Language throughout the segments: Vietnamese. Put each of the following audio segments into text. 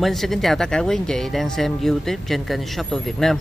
Mình xin kính chào tất cả quý anh chị đang xem YouTube trên kênh Shop Tôi Việt Nam.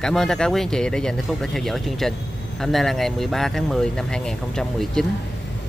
Cảm ơn tất cả quý anh chị đã dành thời phút để theo dõi chương trình. Hôm nay là ngày 13 tháng 10 năm 2019.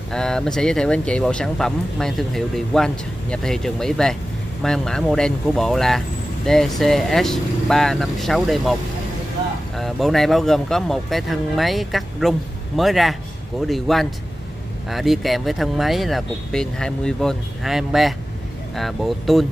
À, mình sẽ giới thiệu với anh chị bộ sản phẩm mang thương hiệu DeWalt nhập từ thị trường Mỹ về, mang mã model của bộ là DCS356D1. À, bộ này bao gồm có một cái thân máy cắt rung mới ra của DeWalt à, đi kèm với thân máy là cục pin 20V 2A à, bộ tool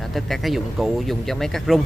à, tất cả các dụng cụ dùng cho máy cắt rung.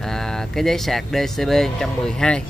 À, cái đế sạc DCB 112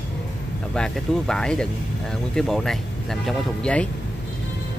và cái túi vải đựng à, nguyên cái bộ này nằm trong cái thùng giấy.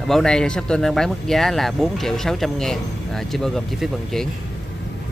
À, bộ này thì shop tôi đang bán mức giá là 4 triệu 600 ngàn à, chưa bao gồm chi phí vận chuyển.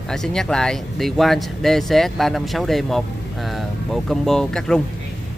À, xin nhắc lại DeWalt DCS 356D1 à, bộ combo cắt rung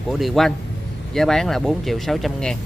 của DeWalt giá bán là 4 triệu 600 ngàn.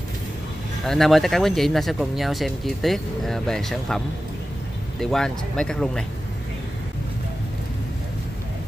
À, nào mời tất cả quý anh chị chúng ta sẽ cùng nhau xem chi tiết à, về sản phẩm DeWalt máy cắt rung này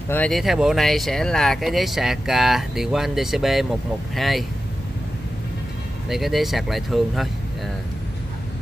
rồi đi theo bộ này sẽ là cái đế sạc điều DeWalt DCB 112 đây cái đế sạc loại thường thôi. À,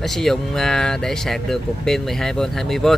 nó sử dụng à, để sạc được cục pin 12V 20V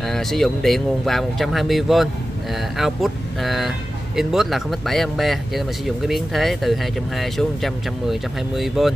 à, sử dụng điện nguồn vào 120V à, output à, input là 0,7A cho nên mình sử dụng cái biến thế từ 220 xuống 110 120V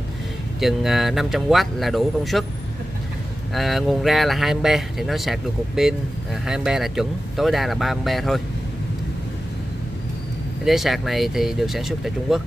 chừng à, 500W là đủ công suất à, nguồn ra là 2A thì nó sạc được cục pin. À, 2A là chuẩn tối đa là 3A thôi. Cái đế sạc này thì được sản xuất tại Trung Quốc.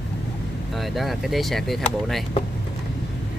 À, đó là cái đế sạc đi theo bộ này.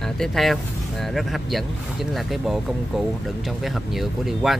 À, tiếp theo à, rất hấp dẫn chính là cái bộ công cụ đựng trong cái hộp nhựa của DeWalt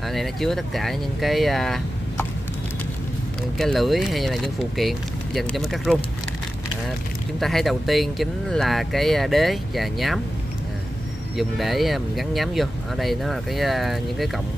à, này nó chứa tất cả những cái à, cái lưỡi hay là những phụ kiện dành cho máy cắt rung. À, chúng ta thấy đầu tiên chính là cái à, đế và nhám dùng để à, mình gắn nhám vô. Ở đây nó là cái à, những cái cọng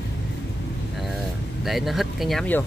à, để nó hít cái nhám vô.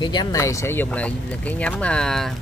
Cái nhám này sẽ dùng là, là cái nhám à,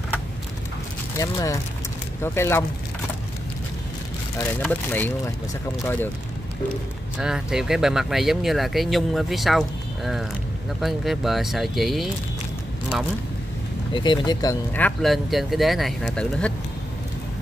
nhám à, có cái lông. Ở đây nó bít miệng luôn rồi mình sẽ không coi được. À, thì cái bề mặt này giống như là cái nhung ở phía sau. À, nó có cái bờ sợi chỉ mỏng. Thì khi mình chỉ cần áp lên trên cái đế này là tự nó hít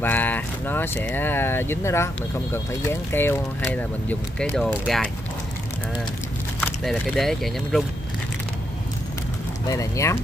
và nó sẽ ờ, dính ở đó. Mình không cần phải dán keo hay là mình dùng cái đồ gài. À, đây là cái đế chạy nhắm rung. Đây là nhám.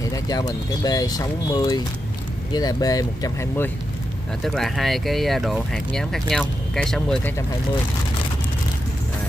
Thì nó cho mình cái B60 với là B120 à, tức là hai cái ờ, độ hạt nhám khác nhau. Cái 60 cái 120 à.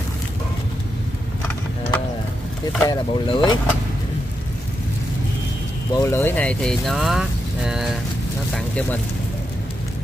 À, tiếp theo là bộ lưỡi. Bộ lưỡi này thì nó à, nó tặng cho mình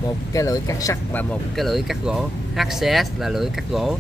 một cái lưỡi cắt sắt và một cái lưỡi cắt gỗ. HCS là lưỡi cắt gỗ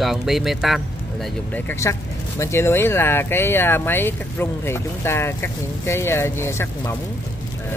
còn bimetan là dùng để cắt sắt. Mình chỉ lưu ý là cái à, máy cắt rung thì chúng ta cắt những cái à, sắt mỏng à,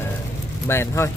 mềm thôi.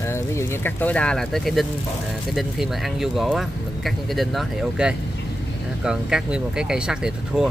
À, ví dụ như cắt tối đa là tới cái đinh à, cái đinh khi mà ăn vô gỗ á, mình cắt những cái đinh đó thì ok. À, còn cắt nguyên một cái cây sắt thì thua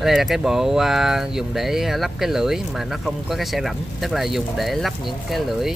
ở đây là cái bộ à, dùng để lắp cái lưỡi mà nó không có cái xe rãnh tức là dùng để lắp những cái lưỡi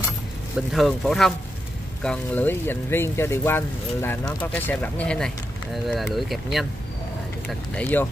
bình thường phổ thông. Còn lưỡi dành riêng cho DeWalt là nó có cái xe rỗng như thế này à, gọi là lưỡi kẹp nhanh. À, chúng ta để vô.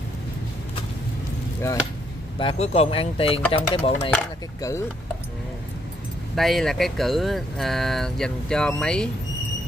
Rồi và cuối cùng ăn tiền trong cái bộ này là cái cử đây là cái cử à, dành cho máy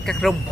cắt rung.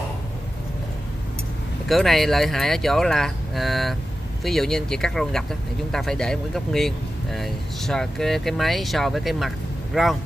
Cái cử này lợi hại ở chỗ là à, ví dụ như anh chị cắt ron gạch thì chúng ta phải để một cái góc nghiêng à, so cái cái máy so với cái mặt rong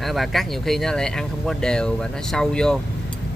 à, và cắt nhiều khi nó lại ăn không có đều và nó sâu vô.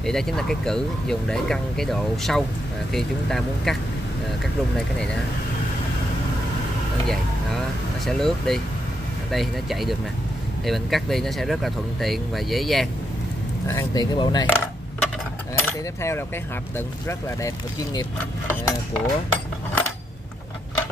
Thì đây chính là cái cử dùng để cân cái độ sâu à, khi chúng ta muốn cắt à, cắt rung đây cái này đó. Như vậy đó nó sẽ lướt đi. Ở đây nó chạy được nè. Thì mình cắt đi nó sẽ rất là thuận tiện và dễ dàng. À, ăn tiền cái bộ này. À, thì tiếp theo là cái hộp đựng rất là đẹp và chuyên nghiệp à, của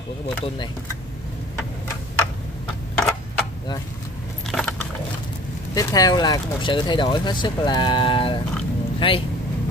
của cái bộ tuôn này. Rồi tiếp theo là một sự thay đổi hết sức là ừ, hay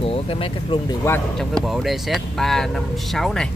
của cái máy cắt rung điều quang trong cái bộ DCS 356 này.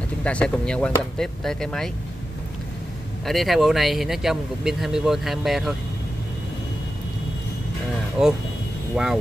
À, chúng ta sẽ cùng nhau quan tâm tiếp tới cái máy. Ở à, đi theo bộ này thì nó cho mình cục pin 20V 2A thôi. À, ô wow.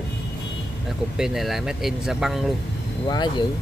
À, cục pin này là made in ra băng luôn. Quá dữ.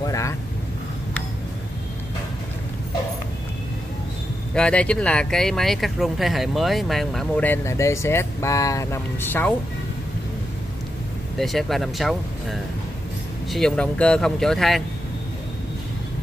Quá đã. Rồi đây chính là cái máy cắt rung thế hệ mới mang mã model là DCS 356 DCS 356 à. Sử dụng động cơ không chổi than.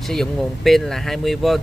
Sử dụng nguồn pin là 20V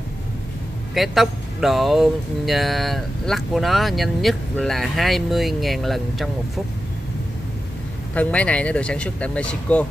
cái tốc độ à, lắc của nó nhanh nhất là 20.000 lần trong một phút. Thân máy này nó được sản xuất tại Mexico.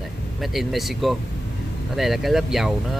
Đây, made in Mexico ở đây là cái lớp dầu nó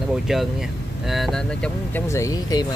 nó bôi trơn nha. À, nó, nó chống chống dỉ khi mà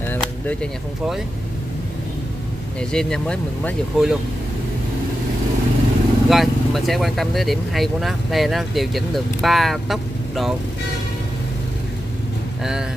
à, mình đưa cho nhà phân phối. Này zin nha mới mình mới vừa khui luôn. Rồi mình sẽ quan tâm tới điểm hay của nó. Đây nó điều chỉnh được 3 tốc độ. À,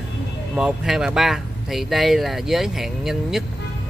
1 2 và 3 thì đây là giới hạn nhanh nhất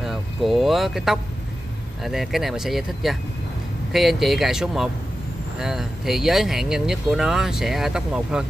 à, của cái tốc. À, đây, cái này mình sẽ giải thích cho. Khi anh chị cài số 1 à, thì giới hạn nhanh nhất của nó sẽ ở tốc một thôi.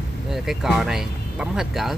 Cái cò này bấm hết cỡ.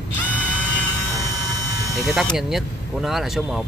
Thì cái tốc nhanh nhất của nó là số 1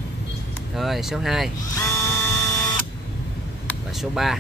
rồi số 2 và số 3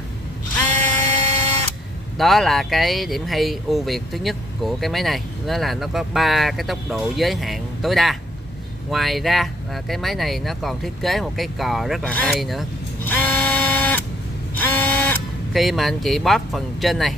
đó là cái điểm hay ưu việt thứ nhất của cái máy này. Nó là nó có ba cái tốc độ giới hạn tối đa. Ngoài ra là cái máy này nó còn thiết kế một cái cò rất là hay nữa khi mà anh chị bóp phần trên này,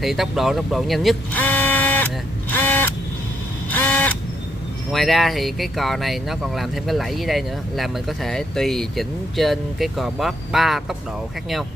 thì tốc độ tốc độ nhanh nhất. Ngoài ra thì cái cò này nó còn làm thêm cái lẫy dưới đây nữa, là mình có thể tùy chỉnh trên cái cò bóp ba tốc độ khác nhau.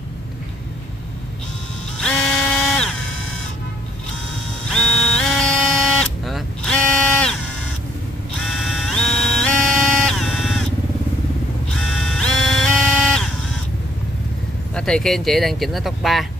Thì khi anh chị đang chỉnh ở tốc 3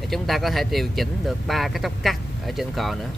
thì chúng ta có thể điều chỉnh được ba cái tốc cắt ở trên cò nữa.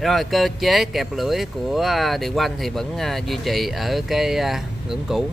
Rồi cơ chế kẹp lưỡi của à, điều quanh thì vẫn à, duy trì ở cái à, ngưỡng cũ.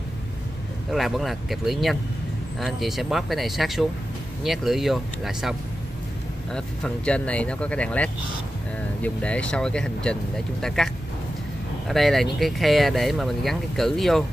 Tức là vẫn là kẹp lưỡi nhanh. Anh chị sẽ bóp cái này sát xuống nhét lưỡi vô là xong. Ở phần trên này nó có cái đèn led à, dùng để soi cái hành trình để chúng ta cắt ở đây là những cái khe để mà mình gắn cái cử vô.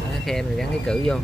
Đó, khe mình gắn cái cử vô.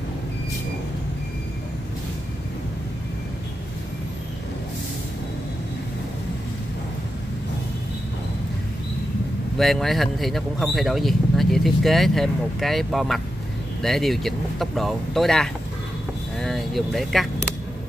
Về ngoại hình thì nó cũng không thay đổi gì. Nó chỉ thiết kế thêm một cái bo mạch để điều chỉnh tốc độ tối đa. À, dùng để cắt.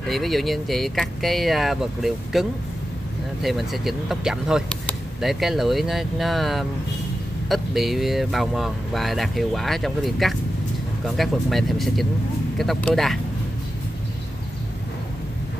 Thì ví dụ như anh chị cắt cái à, vật liệu cứng à, thì mình sẽ chỉnh tốc chậm thôi để cái lưỡi nó, nó ít bị bào mòn và đạt hiệu quả trong cái việc cắt. Còn các vật mềm thì mình sẽ chỉnh cái tốc tối đa.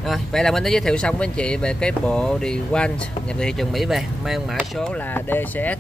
Rồi vậy là mình đã giới thiệu xong với anh chị về cái bộ đi quan nhập từ thị trường Mỹ về mang mã số là DCS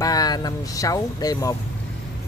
356D1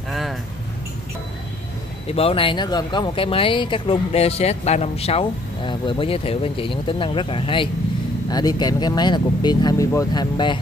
à. Thì bộ này nó gồm có một cái máy cắt rung DCS 356 à, vừa mới giới thiệu với anh chị những tính năng rất là hay. À, đi kèm cái máy là cục pin 20V 23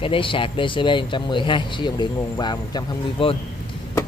cái đáy sạc DCB 112 sử dụng điện nguồn vào 120V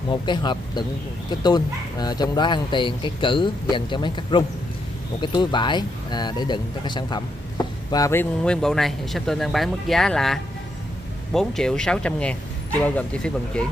một cái hộp đựng cái tuôn à, trong đó ăn tiền cái cử dành cho máy cắt rung. Một cái túi vải à, để đựng cho các sản phẩm. Và riêng nguyên bộ này shop tôi đang bán mức giá là 4 triệu 600 ngàn chưa bao gồm chi phí vận chuyển.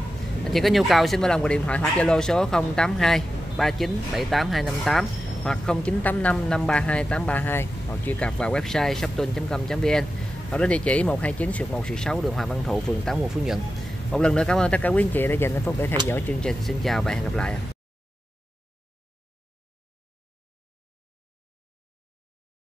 Anh chị có nhu cầu xin vui lòng gọi điện thoại hoặc Zalo số 082 39 78 258 hoặc 0985 532 832 hoặc truy cập vào website shoptun.com.vn hoặc đến địa chỉ 129 1 6 đường Hoàng Văn Thụ, phường 8 quận Phú Nhuận. Một lần nữa cảm ơn tất cả quý anh chị đã dành phút để theo dõi chương trình. Xin chào và hẹn gặp lại.